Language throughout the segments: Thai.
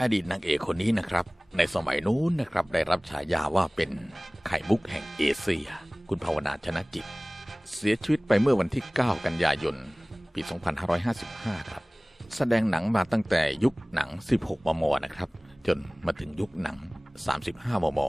อดีตนางเอกคนนี้นะครับ ในสมัยนู้นนะครับได้รับฉายาว่าเป็นไข่มุกแห่งเอเชีย คุณภาวนาชนะจิต เสียชีวิตไปเมื่อวันที่ 9 กันยายน ปี 2555 ครับ แสดงหนังมาตั้งแต่ยุคหนัง 16 มม นะครับ จนมาถึงยุคหนัง 35 มม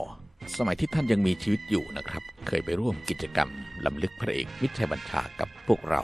สมัยที่ท่านยังมีชีวิตอยู่นะครับ เคยไปร่วมกิจกรรมลำลึกพระเอกวิชัยบัญชากับพวกเรา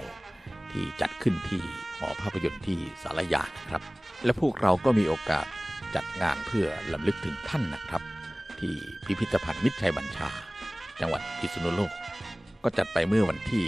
ที่จัดขึ้นที่หอภาพยนตร์ที่สารยานะครับ และพวกเราก็มีโอกาส จัดงานเพื่อลำลึกถึงท่านนะครับ ที่พิพิธภัณฑ์มิตรชัยบัญชา จังหวัดพิษณุโลก ก็จัดไปเมื่อวันที่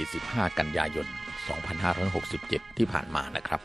13 14 15 กันยายน 2567 ที่ผ่านมานะครับ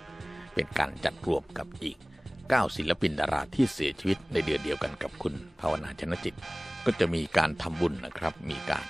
เป็นการจัดรวมกับอีก 9 ศิลปินดาราที่เสียชีวิตในเดือนเดียวกันกับคุณภาวนาชนจิต ก็จะมีการทำบุญนะครับ มีการ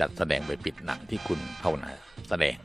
จัดแสดงไปปิดหนังที่คุณภาวนาแสดง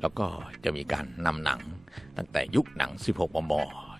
แล้วก็จะมีการนำหนังตั้งแต่ยุคหนัง 16 มม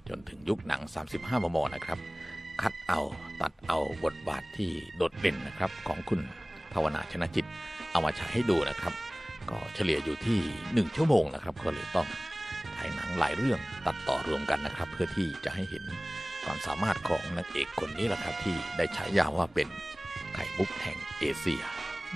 จนถึงยุคหนัง 35 มม นะครับ คัดเอาตัดเอาบทบาทที่โดดเด่นนะครับของคุณภาวนาชนะจิต เอามาฉายให้ดูนะครับ ก็เฉลี่ยอยู่ที่ 1 ชั่วโมงนะครับ ก็เลยต้องฉายหนังหลายเรื่องตัดต่อรวมกันนะครับ เพื่อที่จะให้เห็นความสามารถของนางเอกคนนี้แหละครับ ที่ได้ฉายาว่าเป็นไข่มุกแห่งเอเชีย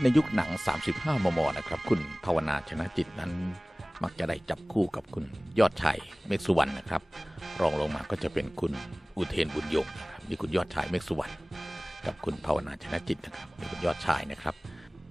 ในยุคหนัง 35 มม นะครับ คุณภาวนาชนะจิตนั้น มักจะได้จับคู่กับคุณยอดชัยเมฆสุวรรณนะครับ รองลงมาก็จะเป็นคุณอุเทนบุญยงนะครับนี่คุณยอดชายเมฆสุวรรณกับคุณภาวนาชนะจิตนะครับนี่คุณยอดชายนะครับ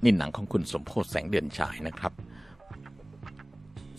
นี่หนังของคุณสมโพศแสงเดือนฉายนะครับ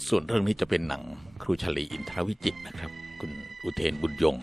ส่วนเรื่องนี้จะเป็นหนังครูชลีอินทรวิจิตนะครับ คุณอุเทนบุญยง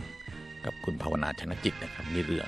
กับคุณภาวนาชนะจิตนะครับนี่เรื่อง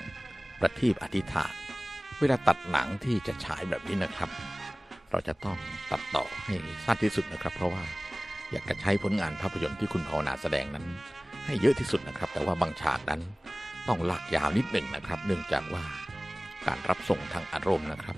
ประทีปอธิษฐานเวลาตัดหนังที่จะฉายแบบนี้นะครับ เราจะต้องตัดต่อให้สั้นที่สุดนะครับ เพราะว่า อยากจะใช้ผลงานภาพยนตร์ที่คุณภาวนาแสดงนั้น ให้เยอะที่สุดนะครับ แต่ว่าบางฉากนั้นต้องลากยาวนิดหนึ่งนะครับ เนื่องจากว่าการรับส่งทางอารมณ์นะครับ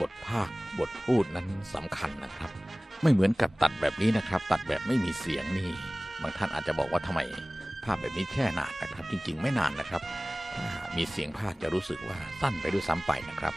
บทภาคบทพูดนั้นสำคัญนะครับ ไม่เหมือนกับตัดแบบนี้นะครับ ตัดแบบไม่มีเสียงนี่บางท่านอาจจะบอกว่าทำไมภาพแบบนี้แค่นานนะครับ จริง ๆ ไม่นานนะครับถ้ามีเสียงภาคจะรู้สึกว่าสั้นไปด้วยซ้ำไปนะครับ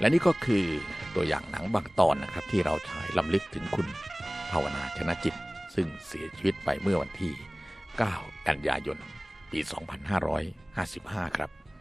และนี่ก็คือตัวอย่างหนังบางตอนนะครับ ที่เราฉายลำลึกถึงคุณ ภาวนาชนะจิต ซึ่งเสียชีวิตไปเมื่อวันที่ 9 กันยายน ปี 2555 ครับ